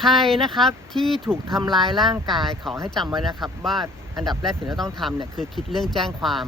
ใครนะครับที่ถูกทำร้ายร่างกายขอให้จำไว้นะครับ ว่าอันดับแรกสิ่งที่ต้องทำเนี่ยคือคิดเรื่องแจ้งความ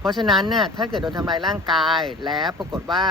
เพราะฉะนั้นเนี่ยถ้าเกิดโดนทำร้ายร่างกายแล้วปรากฏว่า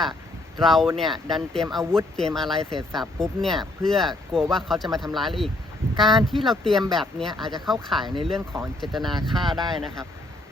เราเนี่ยดันเตรียมอาวุธเตรียมอะไรเสร็จสับปุ๊บเนี่ยเพื่อกลัวว่าเขาจะมาทำร้ายเราอีก การที่เราเตรียมแบบเนี้ยอาจจะเข้าข่ายในเรื่องของเจตนาฆ่าได้นะครับ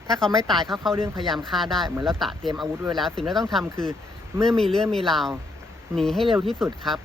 ถ้าเขาไม่ตายเข้าเข้าเรื่องพยายามฆ่าได้ เหมือนเราตะเตรียมอาวุธไว้แล้ว สิ่งที่ต้องทำคือ เมื่อมีเรื่องมีราวหนีให้เร็วที่สุดครับ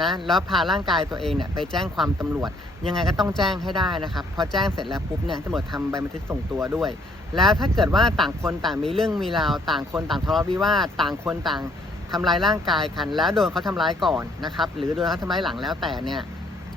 นะแล้วพาร่างกายตัวเองเนี่ยไปแจ้งความตำรวจ ยังไงก็ต้องแจ้งให้ได้นะครับ พอแจ้งเสร็จแล้วปุ๊บเนี่ยตำรวจทำใบบันทึกส่งตัวด้วย แล้วถ้าเกิดว่าต่างคนต่างมีเรื่องมีราวต่างคนต่างทะเลาะวิวาทต่างคนต่างทำร้ายร่างกายกัน แล้วโดนเขาทำร้ายก่อนนะครับหรือโดนเขาทำร้ายหลังแล้วแต่เนี่ย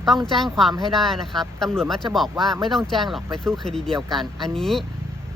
ต้องแจ้งความให้ได้นะครับตำรวจมักจะบอกว่าไม่ต้องแจ้งหรอกไปสู้คดีเดียวกัน อันนี้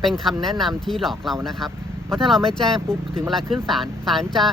เป็นคำแนะนำที่หลอกเรานะครับ เพราะถ้าเราไม่แจ้งปุ๊บถึงเวลาขึ้นศาลศาลจะ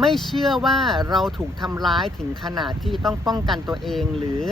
ไม่เชื่อว่าเราถูกทำร้ายถึงขนาดที่ต้องป้องกันตัวเอง หรือ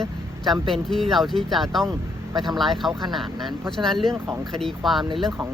จำเป็นที่เราที่จะต้องไปทำร้ายเขาขนาดนั้น เพราะฉะนั้นเรื่องของคดีความในเรื่องของ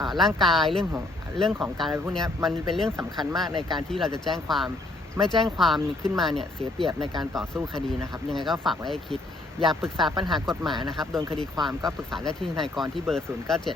อร่างกายเรื่องของเรื่องของการอะไรพวกนี้มันเป็นเรื่องสำคัญมากในการที่เราจะแจ้งความ ไม่แจ้งความขึ้นมาเนี่ยเสียเปรียบในการต่อสู้คดีนะครับ ยังไงก็ฝากไว้ให้คิด อยากปรึกษาปัญหากฎหมายนะครับโดนคดีความก็ปรึกษาได้ที่ทนายกรที่เบอร์ 0 9 7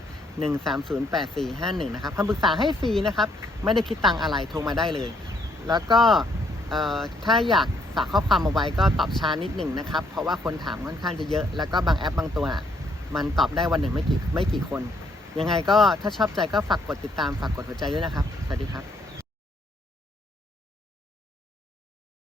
1 3 0 8 4 5 1 นะครับคำปรึกษาให้ฟรีนะครับ ไม่ได้คิดตังอะไรโทรมาได้เลย แล้วก็ถ้าอยากฝากข้อความเอาไว้ก็ตอบช้านิดหนึ่งนะครับ เพราะว่าคนถามค่อนข้างจะเยอะ แล้วก็บางแอปบางตัว มันตอบได้วันหนึ่งไม่กี่ไม่กี่คน ยังไงก็ถ้าชอบใจก็ฝากกดติดตามฝากกดหัวใจด้วยนะครับ สวัสดีครับ